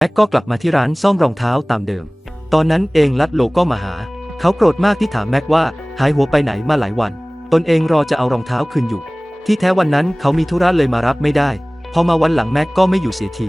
แม็กก็กลับมาที่ร้านซ่อมรองเท้าตามเดิม ตอนนั้นเองลัดโลก็มาหา เขาโกรธมากที่ถามแม็กว่าหายหัวไปไหนมาหลายวัน ตนเองรอจะเอารองเท้าคืนอยู่ ที่แท้วันนั้นเขามีธุระเลยมารับไม่ได้ พอมาวันหลังแม็กก็ไม่อยู่เสียที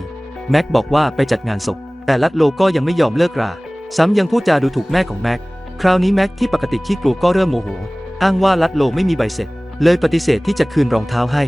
แม็กบอกว่าไปจัดงานศพ แต่ลัดโลก็ยังไม่ยอมเลิกรา ซ้ำยังพูดจาดูถูกแม่ของแม็ก คราวนี้แม็กที่ปกติขี้กลัวก็เริ่มโมโห อ้างว่าลัดโลไม่มีใบเสร็จ เลยปฏิเสธที่จะคืนรองเท้าให้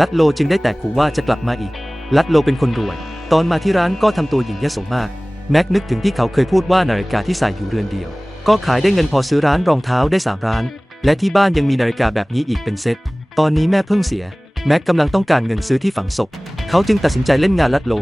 ลัดโลจึงได้แต่ขู่ว่าจะกลับมาอีก ลัดโลเป็นคนรวย ตอนมาที่ร้านก็ทำตัวหยิ่งยโสมาก แม็กนึกถึงที่เขาเคยพูดว่านาฬิกาที่ใส่อยู่เรือนเดียว ก็ขายได้เงินพอซื้อร้านรองเท้าได้สามร้าน และที่บ้านยังมีนาฬิกาแบบนี้อีกเป็นเซต ตอนนี้แม่เพิ่งเสีย แม็กกำลังต้องการเงินซื้อที่ฝังศพ เขาจึงตัดสินใจเล่นงานลัดโล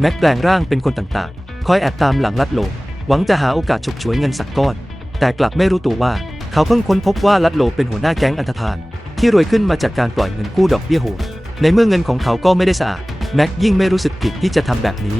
แม็กแปลงร่างเป็นคนต่างๆ คอยแอบตามหลังลัดโล หวังจะหาโอกาสฉกฉวยเงินสักก้อน แต่กลับไม่รู้ตัวว่า เขาเพิ่งค้นพบว่าลัดโลเป็นหัวหน้าแก๊งอันธพาลที่รวยขึ้นมาจากการปล่อยเงินกู้ดอกเบี้ยโหด ในเมื่อเงินของเขาก็ไม่ได้สะอาด แม็กยิ่งไม่รู้สึกผิดที่จะทำแบบนี้